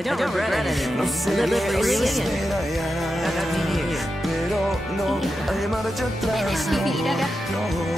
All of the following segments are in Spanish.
I don't regret. No I sé espera ya, I got me here. pero no hay marcha atrás, no, no,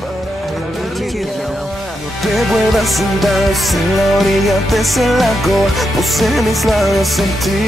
para kiddo. No te vuelvas sentar en la orilla de ese lago. Puse mis labios en ti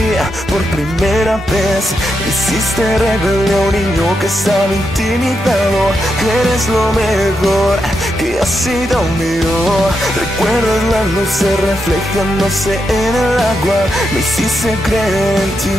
por primera vez. Hiciste rebelde a un niño que estaba intimidado. Eres lo mejor que ha sido mío. Recuerdas las luces reflejándose en el agua. Me hiciste creer en ti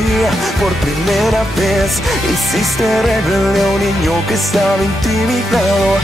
por primera vez. Hiciste rebelde a un niño que estaba intimidado.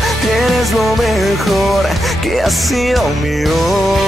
Eres lo mejor que ha sido mío